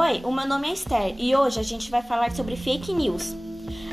Oi, o meu nome é Esther e hoje a gente vai falar sobre fake news.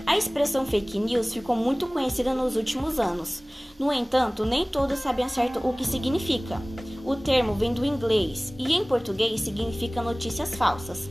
A expressão fake news ficou muito conhecida nos últimos anos. No entanto, nem todos sabem certo o que significa. O termo vem do inglês e em português significa notícias falsas.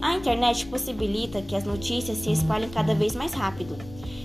A internet possibilita que as notícias se espalhem cada vez mais rápido,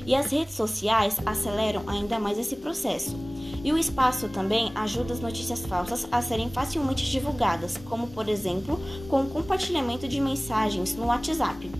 e as redes sociais aceleram ainda mais esse processo. E o espaço também ajuda as notícias falsas a serem facilmente divulgadas, como por exemplo com o compartilhamento de mensagens no WhatsApp.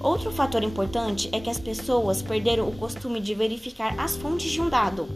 Outro fator importante é que as pessoas perderam o costume de verificar as fontes de um dado.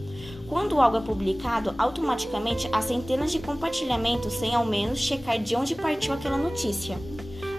Quando algo é publicado, automaticamente há centenas de compartilhamentos sem ao menos checar de onde partiu aquela notícia.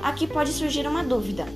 Aqui pode surgir uma dúvida: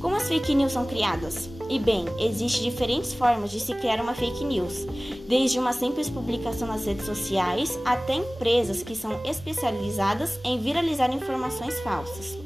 como as fake news são criadas? E bem, existem diferentes formas de se criar uma fake news, desde uma simples publicação nas redes sociais até empresas que são especializadas em viralizar informações falsas.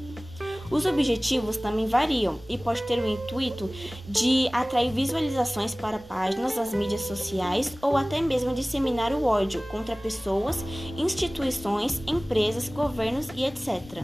Os objetivos também variam e pode ter o intuito de atrair visualizações para páginas nas mídias sociais ou até mesmo disseminar o ódio contra pessoas, instituições, empresas, governos e etc.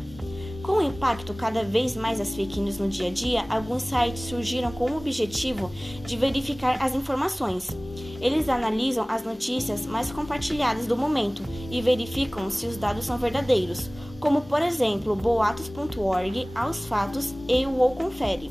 Com o impacto cada vez mais das fake news no dia a dia, alguns sites surgiram com o objetivo de verificar as informações. Eles analisam as notícias mais compartilhadas do momento e verificam se os dados são verdadeiros, como por exemplo boatos.org, Aos Fatos e o Ou Confere.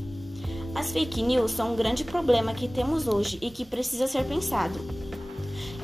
As fake news são um grande problema que temos hoje e que precisa ser pensado.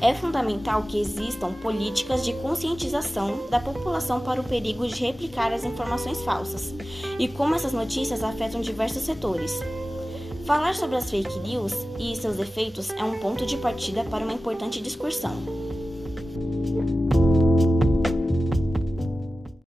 É fundamental que existam políticas de conscientização da população para o perigo de replicar as informações falsas e como essas notícias afetam diversos setores. Falar sobre as fake news e seus efeitos é um ponto de partida para uma importante discussão.